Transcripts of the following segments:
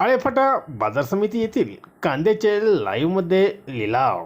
आळेफाटा बाजार समिती येथील कांद्याचे लाईव्हमध्ये लिलाव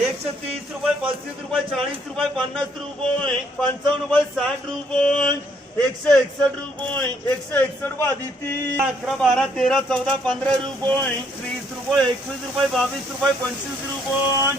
एकशे तीस रुपये पस्तीस रुपये चाळीस रुपये पन्नास रुपये पंचावन्न रुपये साठ रुपये एकशे एकसष्ट रुपये एकशे एकसष्ट रुपये आदिती. अकरा बारा तेरा चौदा पंधरा रुपये वीस रुपये एकवीस रुपये बावीस रुपये पंचवीस रुपये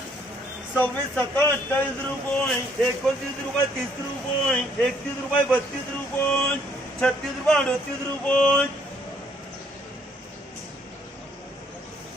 सव्वीस सत्तर अठ्ठावीस रुपये एकोणतीस रुपये तीस रुपये एकतीस रुपये बत्तीस रुपये छत्तीस रुपये अडतीस रुपये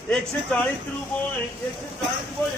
एकशे चाळीस रुपये एकशे चाळीस रुपये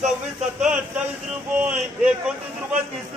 सव्वीस सत्तर अठ्ठावीस रुपये तीस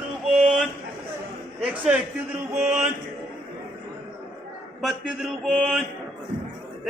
बत्तीस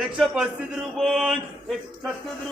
एक छत्तीस रुपये एक छत्तीस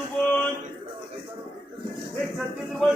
रुपये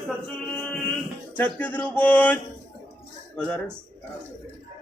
छत्तीस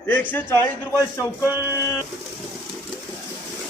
एकशे चाळीस रुपये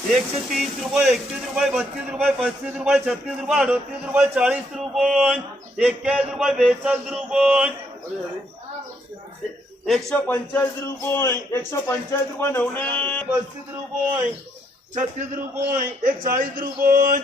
एकशे तीस रुपये एकतीस रुपये बत्तीस रुपये पस्तीस रुपये छत्तीस रुपये अडतीस रुपये चाळीस रुपये एक्क्याऐंशी रुपये बेचाळीस रुपये एकशे पंचाळीस रुपये एकशे पंचाळीस रुपये नवणे पस्तीस रुपये छत्तीस रुपये एक चाळीस रुपये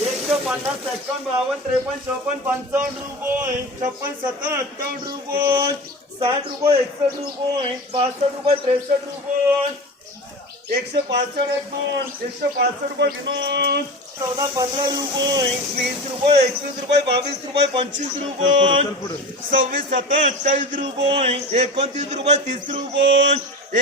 एकशे पन्नास एक्कावन्न बावन्न त्रेपन्न चौपन्न पंचावन्न रुपये छप्पन सत्तर अठ्ठावन्न रुपये साठ रुपये एकसष्ट रुपये बासष्ट रुपये त्रेसष्ट रुपये एकशे पासष्ट एक दोन एकशे पासष्ट रुपये विनोद चौदा पंधरा रुपये वीस रुपये एकवीस रुपये बावीस रुपये पंचवीस रुपये। सव्वीस सत्तर अठ्ठावीस रुपये एकोणतीस रुपये तीस रुपये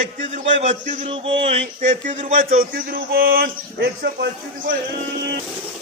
एकतीस रुपये बत्तीस रुपये तेहतीस रुपये चौतीस रुपये एकशे पस्तीस रुपये।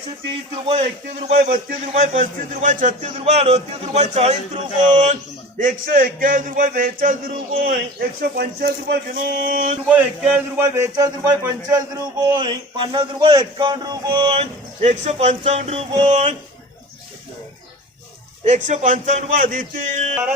एकशे तीस रुपये एकतीस रुपये, बत्तीस रुपये पस्तीस रुपये रुपये, अडतीस रुपये चाळीस रुपये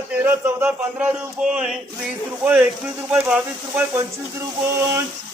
तेरा वीस रुपये, एकवीस रुपये, बावीस रुपये, पंचवीस रुपये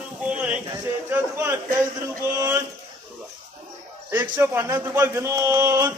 शेहेचाळीस रुपये अठ्ठावीस रुपये एकशे रुपये विनोद।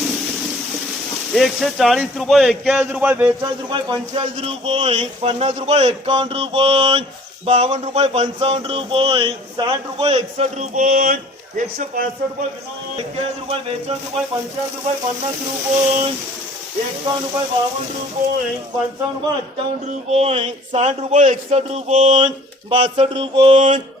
चाळीस रुपये एक्क्याऐंशी रुपये बेचाळीस रुपये पंचेचाळीस रुपये, पन्नास रुपये एक्कावन्न रुपये बावन्न रुपये पंचावन्न रुपये, साठ रुपये एकसष्ट रुपये एकशे पासष्ट रुपये विनोद रुपये बेचाळीस रुपये पंचेचाळीस रुपये, पन्नास रुपये एकावन्न रुपये बावन्न रुपये पंचावन्न रुपये अठ्ठावन्न रुपये, साठ रुपये एकसष्ट रुपये बासष्ट रुपये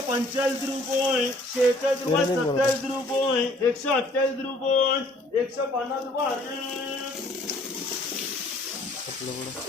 पंचेचाळीस रुपये शेहेचाळीस रुपये सत्तावीस रुपये। एकशे अठ्ठावीस रुपये एकशे पन्नास रुपये अरे.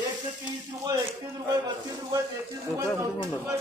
एकशे तीस रुपये एकतीस रुपये बत्तीस रुपये तेहतीस रुपये चौतीस रुपये।